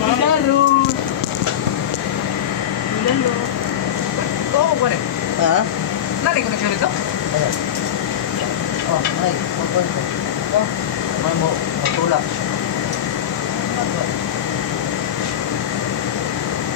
Lalo. Lalo. Oo, pare. Ha? Nari ko na siya rito. Ayan. Oh, ay, pagkuhan ko. Oh, may mo, magtulak.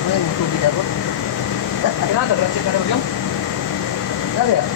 May mo tubig ako. Kailangan, nag-ratchet na rin yung. Dali ah.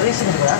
Tracing ko na.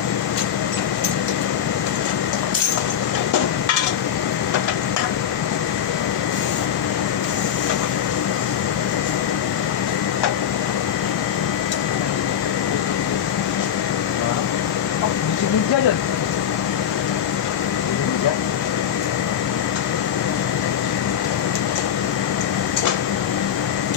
Oh, si Media yan.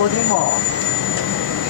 Godin mo.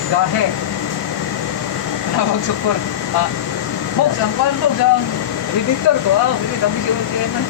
Gahe. Tawag sukor. Ah, Box, ang kwan box, ang editor ko. Ah, hindi kami siya siya na.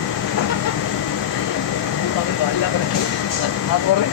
Kami bahala ka na. Ako rin.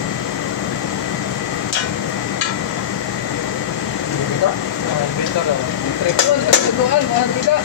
Dito? Ah, editor. ah. Editor ko. Sa tutuan, mahal kita.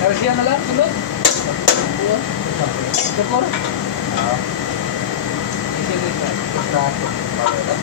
Narasiya na lang, sunod. Sukor. Ah, Isi editor.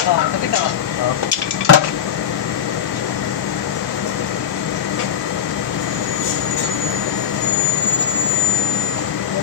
Ah, nakita ka. Oh.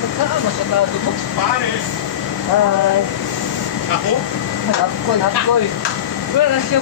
Nagkaan mo sa tao di box. Pares. Hi. Ako? Akoy. Akoy. Wala na siya.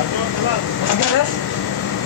Ako na lang. Magalas.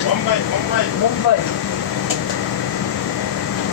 Bombay, Bombay. Mumbai.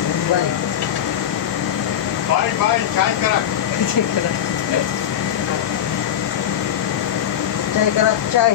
Mumbai. Bye, bye. Chai karak. Check ka na. Chay karak chay.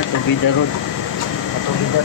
Ato bida road. Ato bida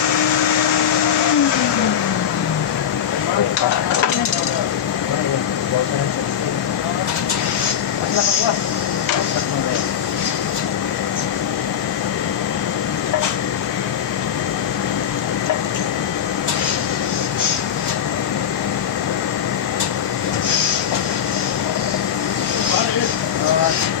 us.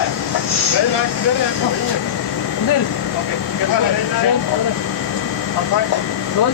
है नहीं ना किधर है उधर ओके कितना है ना अब फाइन रोल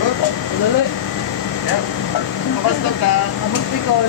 रोल उधर ले अवस्था का अमृति कॉल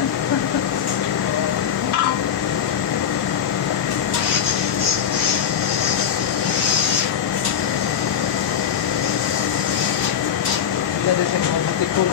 Ada yang mau tikul.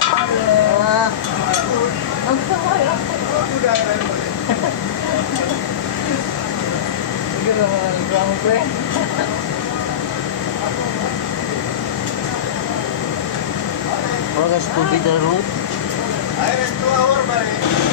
Ada. Ang saya. Udah ada. little young girl. Rodes, tu vida, Ruth. Ahí eres tú ahora, María.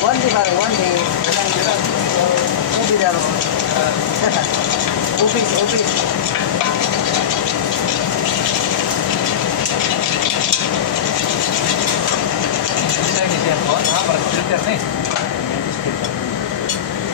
One day, pare, one day. To be the route. Upis, upis. Isa ini siya po. Ha, para sa filter na eh.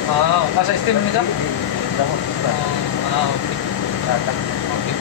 Ah, masa steam nito? Dahon. Ah, okay. Tata. Okay.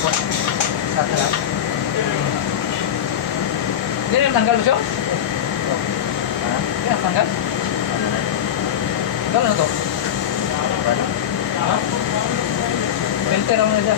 Niya, para bila ko doon. Kapag siya. Lang. Tanggal? Ha? Ini yang tanggal? Na? Tanggal na to? Ha? Filter ako na siya.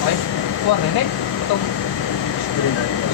Ay, kuha rin eh. Itong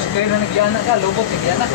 Screen na na nagyana ka, lubot nagyana.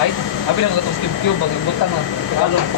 Ay, abi lang itong tube tube, ang ibutang na. Tagalog.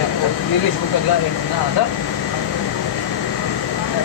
Yan, lilis ko kaglain. Na, ada?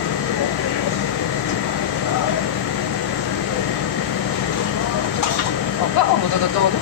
Oh, kao mo to totoo to.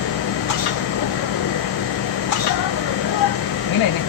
Ini ini.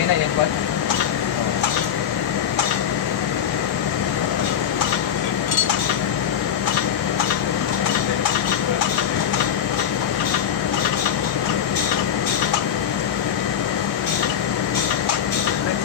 Ini yang kuat.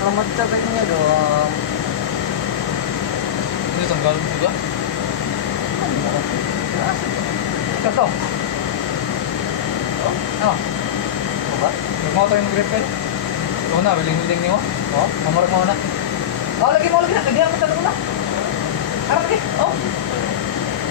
Selamat capeknya dong. Ini tanggal juga. Satu. Oh. Apa? Mau tayo mag-grip eh. Ikaw na, wiling-wiling niyo. Oh, mamurag mo na. Oh, lagi mo lagi na. Kaya mo tatlo na. Harap lagi. Oh.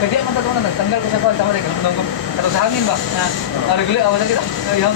Kaya mo tatlo na. Tanggal ko sa kwan. Tama rin. Kanong ko. Kato sa hangin ba? Na, Oh. na regulator. Awas lagi to. Ayun.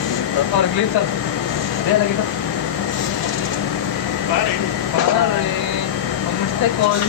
Oh, regulator. Kaya lagi to. Pare. Pare. Mag-mistake call.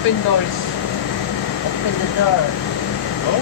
Open doors. Open the door. No?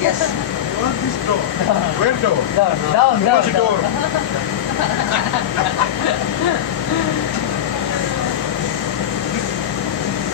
Yes. You want this door? Where door? Uh-huh. Down, down, Too down. much door.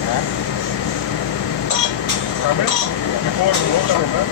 Ha? Come in. Before the water, man.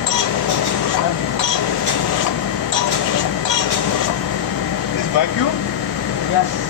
This vacuum? Yes.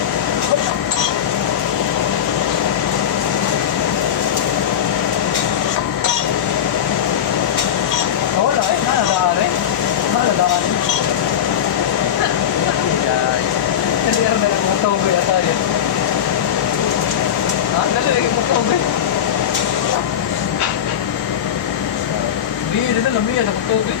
Dito lang niya tawag eh.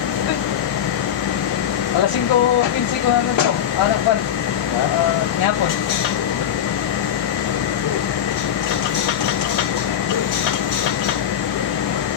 Alas 5.15 ko na ito. Anak pa. Uh, ngapon.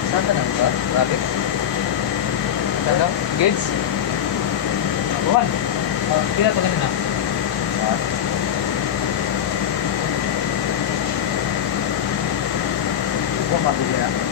Saan ka nang ba? Rabbit. Ano? Gates. Buwan. Hindi na ito kanina. Ha? Kung mabili na.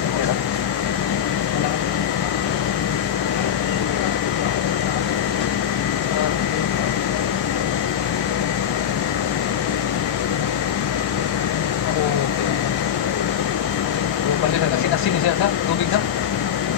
Oh, pala na kasi nasin siya sa tubig na.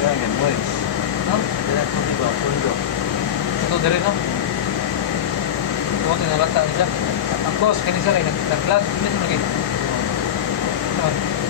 yan yan, boys. No? Yan ang tubig ba? Pundo. Sa to dere no. Kung tinalata niya. Ang boss kani sa kay nag-vlog mismo lagi. No. Natural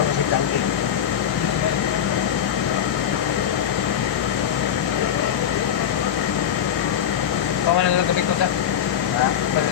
Ano kasi tangki? Paman na nagkabit ko sa. Ha? Pwede